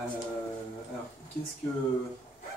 alors, qu'est-ce que.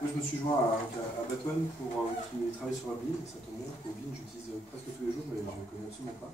Moi, je me suis joint à, à, Batouane pour qui travaille sur Oblin, ça tombe bien. Oblin, j'utilise presque tous les jours, mais je ne connais absolument pas.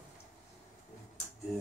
Et,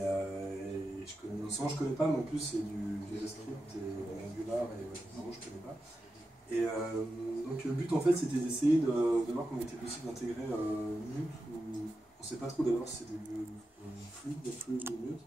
je connais, non seulement je connais pas, mais en plus c'est du JavaScript et Angular et ouais, non, je connais pas. Et euh, donc le but en fait c'était d'essayer de, voir comment il était possible d'intégrer euh, Mute, ou on ne sait pas trop d'abord si c'était Fluid, Fluid ou Mute,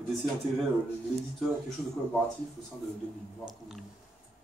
d'essayer d'intégrer euh, l'éditeur, quelque chose de collaboratif au sein de, de voir comment,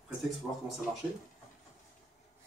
prétexte pour voir comment ça marchait.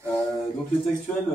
Euh, donc les textuels,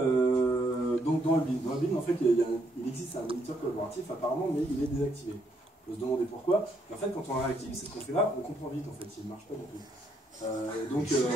donc dans le bin, dans le en fait il, existe un éditeur collaboratif apparemment mais il est désactivé. On peut se demander pourquoi. Et en fait quand on réactive ce qu'on fait là, on comprend vite en fait, il ne marche pas du tout. Euh, donc, euh,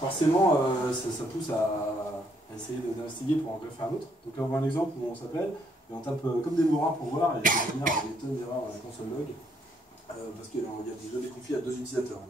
forcément, euh, ça, pousse à, essayer d'investiguer pour en faire un autre. Donc là, on voit un exemple où on s'appelle, on tape comme des bourrins pour voir, et il y a des tonnes d'erreurs dans console log, parce qu'il y a déjà des conflits à deux utilisateurs, hein,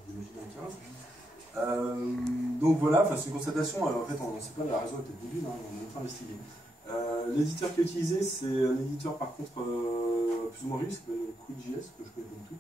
15. donc voilà, c'est une constatation, en fait on ne sait pas la raison était débile, hein, on est en train d'investiguer. L'éditeur qui est utilisé, c'est un éditeur par contre plus ou moins s'appelle QuickJS, que je connais pas du tout,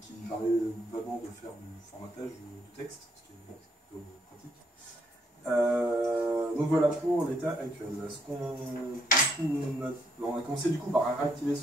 qui permet vraiment de faire du formatage du texte, ce qui est plutôt pratique. Euh, donc voilà pour l'état actuel. Ce qu'on, on, a, commencé du coup par réactiver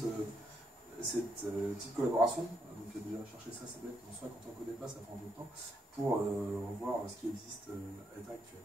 cette euh, petite collaboration. Donc déjà chercher ça, c'est bête. En soi, quand on ne connaît pas, ça prend du temps pour euh, voir ce qui existe à l'état actuel.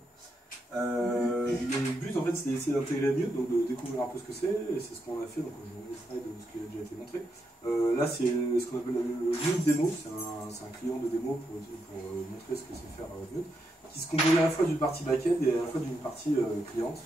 Euh, le but en fait c'est d'essayer d'intégrer mieux, donc de découvrir un peu ce que c'est, et c'est ce qu'on a fait, donc je vous slide de ce qui a déjà été montré. Euh, là c'est ce qu'on appelle le Vue démo, c'est un, client de démo pour, euh, montrer ce que c'est faire Vue, qui se compose à la fois d'une partie back-end et à la fois d'une partie cliente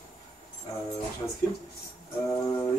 en JavaScript.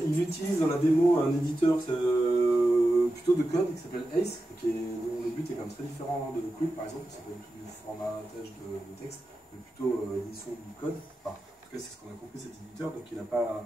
il utilise dans la démo un éditeur plutôt de code qui s'appelle Ace, dont le but est quand même très différent de Quick par exemple, c'est du formatage de texte plutôt euh, l'édition du code. En tout cas, c'est ce qu'on a compris cet éditeur, donc il n'a pas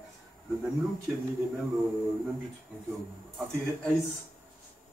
le même look et les mêmes, euh, le même but. Donc euh, intégrer Ace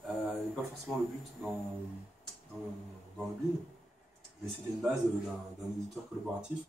n'est pas forcément le but dans, dans, le bin, mais c'était une base d'un éditeur collaboratif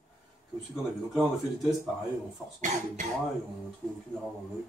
comme celui qu'on avait. Donc là, on a fait des tests, pareil, en forçant les droits et on ne trouve aucune erreur dans le log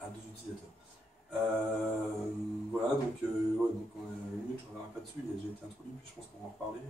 à deux utilisateurs. voilà, donc, ouais, donc on a, je ne reviendrai pas dessus, il a déjà été introduit, puis je pense qu'on va en reparler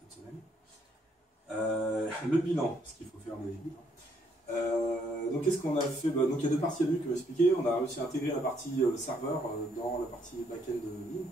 cette semaine. Euh, le bilan, parce qu'il faut faire bilans. Euh, donc qu'est-ce qu'on a fait? Bah, Donc il y a deux parties à vue que je vais expliquer. On a réussi à intégrer la partie euh, serveur dans la partie back-end de Vim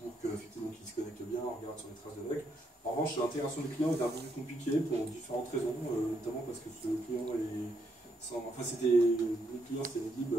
pour qu'effectivement qu'il se connecte bien, on regarde sur les traces de log. En revanche, l'intégration du client est un peu plus compliquée pour différentes raisons, notamment parce que ce client est enfin c'était le client c'était une lib,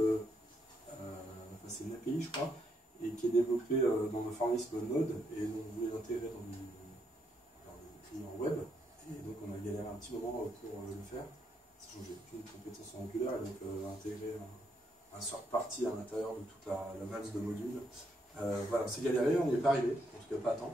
enfin c'est une API je crois, et qui est développée dans le Farmis Node et on voulait l'intégrer dans du en web. Et donc on a galéré un petit moment pour euh, le faire, sachant que j'ai aucune compétence en Angular, et donc euh, intégrer un, un sort partie à l'intérieur de toute la, la de modules. Euh, voilà, c'est galéré, on n'y est pas arrivé, en tout cas pas à temps.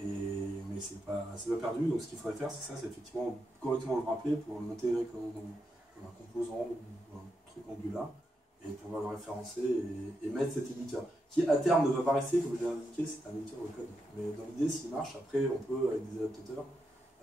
Et, mais c'est pas, perdu, donc ce qu'il faudrait faire, c'est ça, c'est effectivement correctement le rappeler pour l'intégrer comme, un composant ou un truc Angular et pouvoir le référencer et, mettre cet éditeur, qui à terme ne va pas rester, comme je l'ai indiqué, c'est un éditeur de code. Mais dans l'idée, s'il marche, après, on peut, avec des adaptateurs,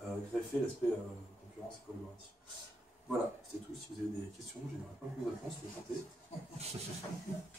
euh, greffer l'aspect euh, concurrence et collaboratif. Voilà, c'est tout. Si vous avez des questions, j'aimerais pas plus de réponses, je vais tenter.